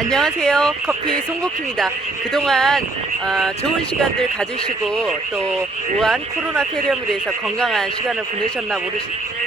안녕하세요. 커피 송고피입니다. 그동안 어, 좋은 시간들 가지시고 또 우한 코로나 폐렴으로 해서 건강한 시간을 보내셨나 모르,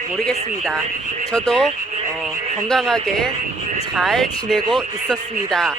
모르겠습니다. 저도 어, 건강하게 잘 지내고 있었습니다.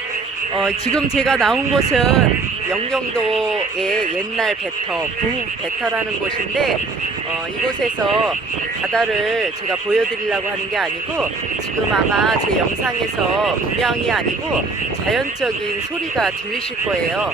어, 지금 제가 나온 곳은 영종도의 옛날 배터, 구 배터라는 곳인데 어, 이곳에서 바다를 제가 보여드리려고 하는 게 아니고 지금 아마 제 영상에서 분양이 아니고 자연적인 소리가 들리실 거예요.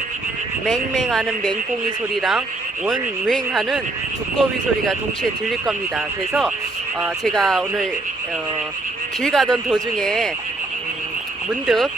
맹맹하는 맹꽁이 소리랑 원웽하는 두꺼비 소리가 동시에 들릴 겁니다. 그래서 어, 제가 오늘 어, 길 가던 도중에 음, 문득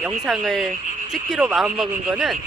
영상을 찍기로 마음먹은 거는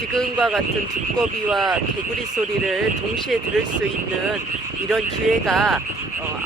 지금과 같은 두꺼비와 개구리 소리를 동시에 들을 수 있는 이런 기회가 어,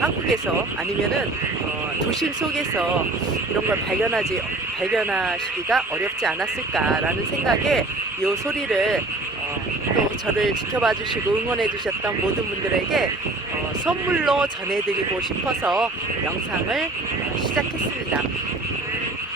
한국에서 아니면은 어, 도심 속에서 이런 걸 발견하지 발견하시기가 어렵지 않았을까라는 생각에 이 소리를 어, 또 저를 지켜봐 주시고 응원해 주셨던 모든 분들에게 어, 선물로 전해드리고 싶어서 영상을 어, 시작했습니다.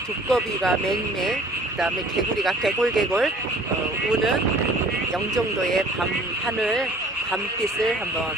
두꺼비가 맹맹, 그 다음에 개구리가 개골개골 어, 우는 영종도의 밤 하늘 밤빛을 한번 어,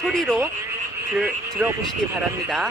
소리로 들, 들어보시기 바랍니다.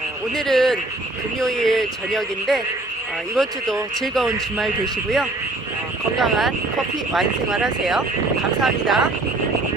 어, 오늘은 금요일 저녁인데 어, 이번 주도 즐거운 주말 되시고요. 어, 건강한 커피 와인 생활 하세요. 감사합니다.